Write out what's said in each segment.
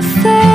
cafe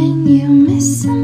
When you miss something